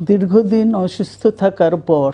দীর্ঘদিন অসুস্থ থাকার পর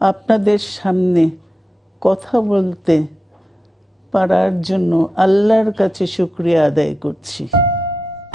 আপনাদের সামনে কথা বলতে পারার জন্য আল্লাহর কাছে শুক্রিয়া আদায় করছি।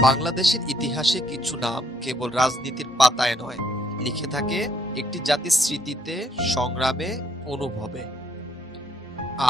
বাংলাদেশের ইতিহাসে কিছু নাম কেবল রাজনীতির পাতায় নয়, লিখে থাকে একটি জাতির স্মৃতিতে, সংগ্রামে, অনুভবে।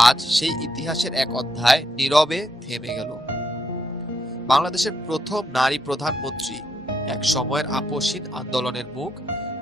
আজ সেই ইতিহাসের এক অধ্যায় নীরবে থেমে গেল। বাংলাদেশের প্রথম নারী প্রধানমন্ত্রী এক সময়ের আপসীন আন্দোলনের মুখ,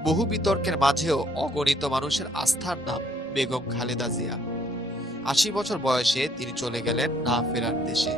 বহু বিতর্কের মাঝেও অগণিত মানুষের আস্থার নাম বেগম খালেদা জিয়া। আশি বছর বয়সে তিনি চলে গেলেন না ফেরার দেশে।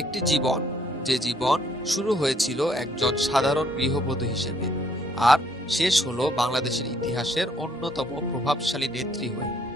একটি জীবন, যে জীবন শুরু হয়েছিল একজন সাধারণ গৃহবধূ হিসেবে, আর শেষ হলো বাংলাদেশের ইতিহাসের অন্যতম প্রভাবশালী নেত্রী হয়ে।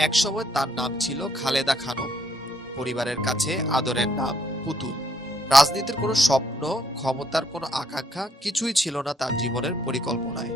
একসময় তার নাম ছিল খালেদা খানম। পরিবারের কাছে আদরের নাম পুতুল। রাজনীতির কোনো স্বপ্ন ক্ষমতার কোনো আকাঙ্ক্ষা কিছুই ছিল না তার জীবনের পরিকল্পনায়।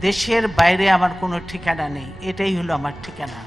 দেশের বাইরে আমার কোনো ঠিকানা নেই এটাই হলো আমার ঠিকানা।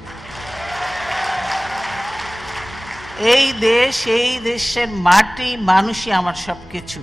এই দেশ এই দেশের মাটি মানুষই আমার সব কিছু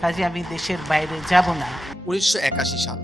কাজে আমি দেশের বাইরে যাব না। উনিশশো একাশি সাল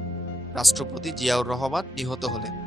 রাষ্ট্রপতি জিয়াউর রহমান নিহত হলেন।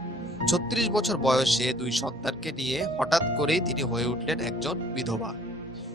ছত্রিশ বছর বয়সে দুই সন্তানকে নিয়ে হঠাৎ করেই তিনি হয়ে উঠলেন একজন বিধবা।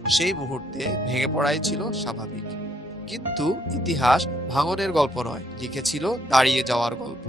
সেই মুহূর্তে ভেঙে পড়াই ছিল স্বাভাবিক। কিন্তু ইতিহাস ভাঙনের গল্প নয়, লিখেছিল দাঁড়িয়ে যাওয়ার গল্প।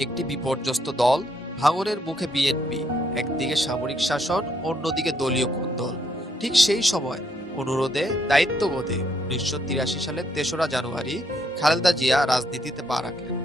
একটি বিপর্যস্ত দল, ভাঙনের মুখে বিএনপি, একদিকে সামরিক শাসন, অন্যদিকে দলীয় কোন্দল। ঠিক সেই সময় অনুরোধে, দায়িত্ববোধে উনিশশো তিরাশি সালের তেসরা জানুয়ারি খালেদা জিয়া রাজনীতিতে পা রাখলেন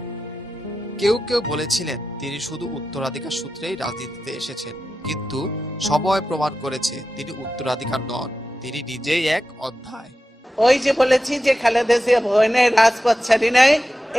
কেউ কেউ বলেছিলেন, তিনি শুধু উত্তরাধিকার সূত্রেই রাজনীতিতে এসেছেন। কিন্তু সময় প্রমাণ করেছে, তিনি উত্তরাধিকার নন, তিনি নিজেই এক অধ্যায়। ওই যে বলেছি যে খালেদা জিয়া ভয় নেই, রাজপথ ছাড়ি নাই,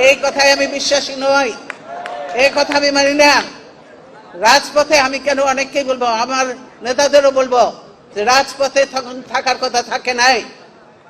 এই কথায় আমি বিশ্বাসী নই। এই কথা আমি মানি না। রাজপথে আমি কেন অনেককেই বলব? আমার নেতাদেরও বলব যে রাজপথে থাকার কথা থাকে নাই।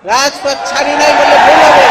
রাজপথ ছাড়ি নাই বলে ভুল হবে।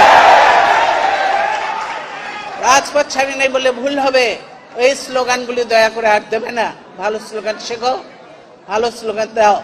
রাজপথ ছাড়ি নাই বলে ভুল হবে। এই স্লোগানগুলি দয়া করে আর দেবে না। ভালো স্লোগান শেখো, ভালো স্লোগান দাও।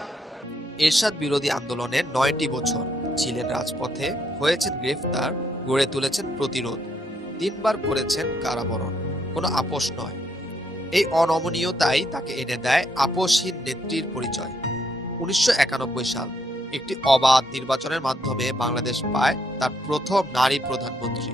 এরশাদ বিরোধী আন্দোলনের নয়টি বছর ছিলেন রাজপথে, হয়েছেন গ্রেফতার, গড়ে তুলেছেন প্রতিরোধ। তিনবার করেছেন কারাবরণ, কোনো আপোষ নয়। এই অনমনীয়তাই তাকে এনে দেয় আপোষহীন নেত্রীর পরিচয়। উনিশশো একানব্বই সাল একটি অবাধ নির্বাচনের মাধ্যমে বাংলাদেশ পায় তার প্রথম নারী প্রধানমন্ত্রী।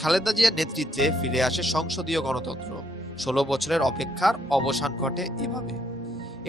খালেদা জিয়ার নেতৃত্বে ফিরে আসে সংসদীয় গণতন্ত্র। ষোলো বছরের অপেক্ষার অবসান ঘটে এভাবে।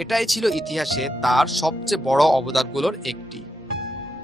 এটাই ছিল ইতিহাসে তার সবচেয়ে বড় অবদানগুলোর একটি।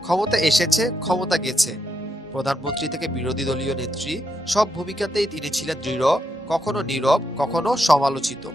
ক্ষমতা এসেছে, ক্ষমতা গেছে। প্রধানমন্ত্রী থেকে বিরোধী দলীয় নেত্রী, সব ভূমিকাতেই তিনি ছিলেন দৃঢ়, কখনো নীরব, কখনো সমালোচিত।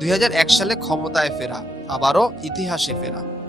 দুই হাজার এক সালে ক্ষমতায় ফেরা, আবারও ইতিহাসে ফেরা।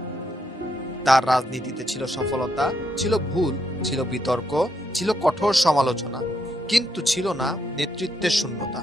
তার রাজনীতিতে ছিল সফলতা, ছিল ভুল, ছিল বিতর্ক, ছিল কঠোর সমালোচনা, কিন্তু ছিল না নেতৃত্বের শূন্যতা।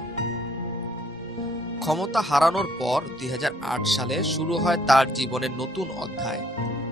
ক্ষমতা হারানোর পর দুই হাজার আট সালে শুরু হয় তার জীবনের নতুন অধ্যায়।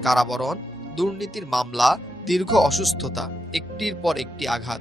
কারাবরণ, দুর্নীতির মামলা, দীর্ঘ অসুস্থতা, একটির পর একটি আঘাত।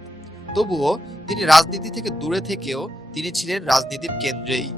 তবুও তিনি রাজনীতি থেকে দূরে থেকেও তিনি ছিলেন রাজনীতির কেন্দ্রেই।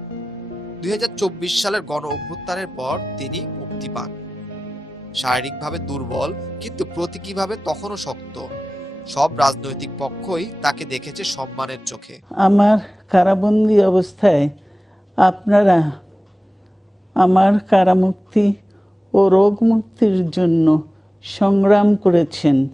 দুই হাজার চব্বিশ সালের গণ অভ্যুত্থানের পর তিনি মুক্তি পান। শারীরিকভাবে দুর্বল কিন্তু প্রতীকীভাবে তখনও শক্ত। সব রাজনৈতিক পক্ষই তাকে দেখেছে সম্মানের চোখে। আমার কারাবন্দি অবস্থায় আপনারা আমার কারামুক্তি ও রোগ মুক্তির জন্য সংগ্রাম করেছেন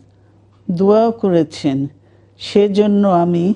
দোয়াও করেছেন। সেজন্য আমি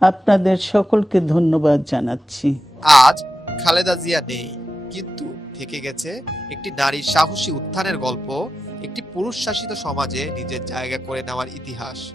আপনাদের সকলকে ধন্যবাদ জানাচ্ছি। আজ খালেদা জিয়া নেই কিন্তু থেকে গেছে একটি নারীর সাহসী উত্থানের গল্প, একটি পুরুষ শাসিত সমাজে নিজের জায়গা করে নেওয়ার ইতিহাস।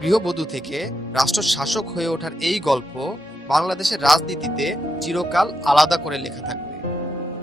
গৃহবধূ থেকে রাষ্ট্র শাসক হয়ে ওঠার এই গল্প বাংলাদেশের রাজনীতিতে চিরকাল আলাদা করে লেখা থাকবে।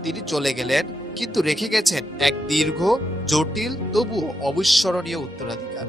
তিনি চলে গেলেন, কিন্তু রেখে গেছেন এক দীর্ঘ, জটিল, তবুও অবিস্মরণীয় উত্তরাধিকার।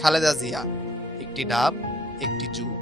খালেদা জিয়া, একটি নাম, একটি যুগ।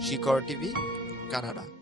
Shikor TV, Canada.